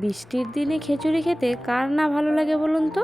বৃষ্টির দিনে খিচুড়ি খেতে কার না ভালো লাগে বলুন তো?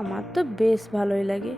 আমার তো বেশ ভালোই লাগে।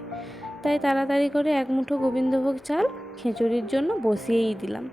তাই তাড়াতাড়ি করে এক মুঠো গোবিন্দভোগ চাল খিচুড়ির জন্য বসিয়েই দিলাম।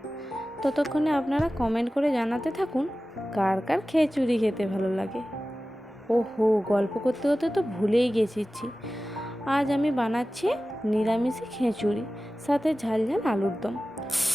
ততক্ষণে আপনারা কমেন্ট করে জানাতে থাকুন, কার কার খিচুড়ি খেতে ভালো লাগে। ওহো, গল্প করতে করতে তো ভুলেই গেছিছি আজ আমি বানাচ্ছি নিরামিষি খিচুড়ি, সাথে ঝাল ঝাল আলুর দম।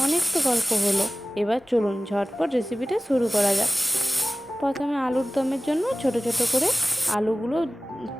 অনেক তো গল্প হলো, এবার চলুন ঝটপট রেসিপিটা শুরু করা যাক। প্রথমে আলুর দমের জন্য ছোট ছোট করে আলুগুলো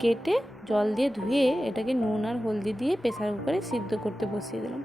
কেটে জল দিয়ে ধুয়ে এটাকে নুন আর হলদি দিয়ে প্রেসার কুকারে সিদ্ধ করতে বসিয়ে দিলাম।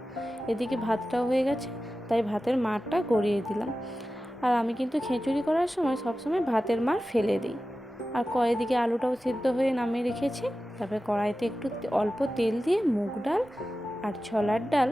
এদিকে ভাতটাও হয়ে গেছে, তাই ভাতের মারটা গড়িয়ে দিলাম। আর আমি কিন্তু খিচুড়ি করার সময় সবসময় ভাতের মার ফেলে দিই। আর ক এদিকে আলুটাও সিদ্ধ হয়ে নামিয়ে রেখেছি। তারপরে কড়াইতে একটু অল্প তেল দিয়ে মুগ ডাল আর ছোলার ডাল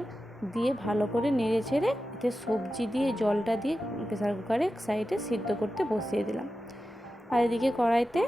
দিয়ে ভালো করে নেড়ে ছেড়ে এতে সবজি দিয়ে, জলটা দিয়ে প্রেসার কুকারে সাইডে সিদ্ধ করতে বসিয়ে দিলাম। আর এদিকে কড়াইতে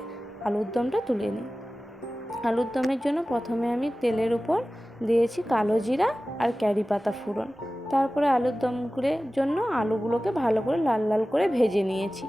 আলুর দমটা তুলে নিই। আলুর দমের জন্য প্রথমে আমি তেলের উপর দিয়েছি কালো জিরা আর ক্যারি পাতা ফোড়ন। তারপরে আলুর দম করে জন্য আলুগুলোকে ভালো করে লাল লাল করে ভেজে নিয়েছি।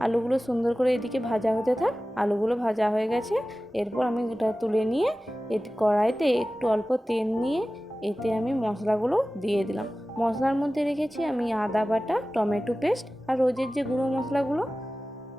আলুগুলো সুন্দর করে এদিকে ভাজা হতে থাক, আলুগুলো ভাজা হয়ে গেছে। এরপর আমি ওটা তুলে নিয়ে এটি কড়াইতে একটু অল্প তেল নিয়ে এতে আমি মশলাগুলো দিয়ে দিলাম। মশলার মধ্যে রেখেছি আমি আদা বাটা, টমেটো পেস্ট আর রোজের যে গুঁড়ো মশলাগুলো,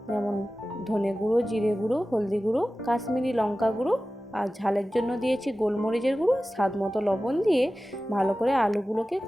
যেমন ধনে গুঁড়ো, জিরে গুঁড়ো, হলদি গুঁড়ো, কাশ্মীরি লঙ্কা গুঁড়ো আর ঝালের জন্য দিয়েছি গোলমরিচের গুঁড়ো, স্বাদ মতো লবণ দিয়ে ভালো করে আলুগুলোকে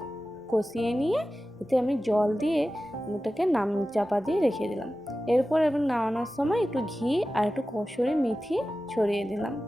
কষিয়ে নিয়ে এতে আমি জল দিয়ে ওটাকে নাম চাপা দিয়ে রেখে দিলাম। এরপর এবং নামানোর সময় একটু ঘি আর একটু কসুরি মেথি ছড়িয়ে দিলাম।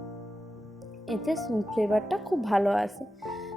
এতে ফ্লেভারটা খুব ভালো আসে।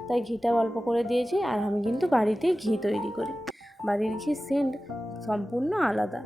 তাই ঘিটা অল্প করে দিয়েছি আর আমি কিন্তু বাড়িতেই ঘি তৈরি করি। বাড়ির ঘি সেন্ট সম্পূর্ণ আলাদা।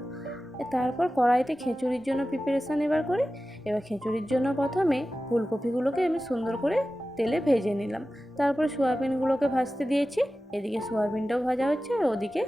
তারপর কড়াইতে খিচুড়ির জন্য প্রিপারেশান এবার করি। এবার খিচুড়ির জন্য প্রথমে ফুলকপিগুলোকে আমি সুন্দর করে তেলে ভেজে নিলাম। তারপরে সোয়াবিনগুলোকে ভাজতে দিয়েছি। এদিকে সোয়াবিনটাও ভাজা হচ্ছে আর ওদিকে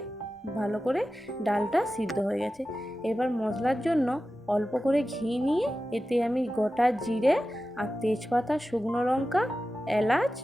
ভালো করে ডালটা সিদ্ধ হয়ে গেছে। এবার মশলার জন্য অল্প করে ঘি নিয়ে এতে আমি গোটা জিরে আর তেজপাতা, শুকনো লঙ্কা, এলাচ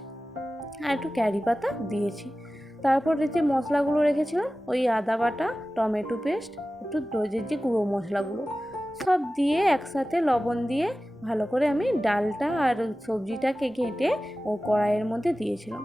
আর একটু ক্যারি পাতা দিয়েছি। তারপরে যে মশলাগুলো রেখেছিলাম, ওই আদা বাটা, টমেটো পেস্ট, একটু রোজের যে গুঁড়ো মশলাগুলো, সব দিয়ে একসাথে লবণ দিয়ে ভালো করে আমি ডালটা আর সবজিটাকে ঘেঁটে ও কড়াইয়ের মধ্যে দিয়েছিলাম।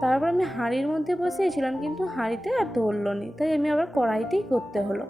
তারপর আমি হাঁড়ির মধ্যে বসিয়েছিলাম, কিন্তু হাঁড়িতে আর ধরলো নি, তাই আমি আবার কড়াইতেই করতে হলো।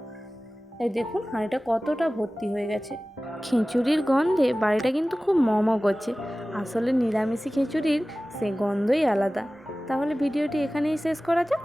এই দেখুন, হাঁড়িটা কতটা ভর্তি হয়ে গেছে। খিচুড়ির গন্ধে বাড়িটা কিন্তু খুব মম করছে। আসলে নিরামিষি খিচুড়ির সে গন্ধই আলাদা। তাহলে ভিডিওটি এখানেই শেষ করা যাক।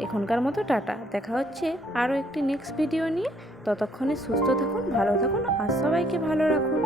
এখনকার মতো টাটা। দেখা হচ্ছে আরও একটি নেক্সট ভিডিও নিয়ে। ততক্ষণে সুস্থ থাকুন, ভালো থাকুন, আর সবাইকে ভালো রাখুন।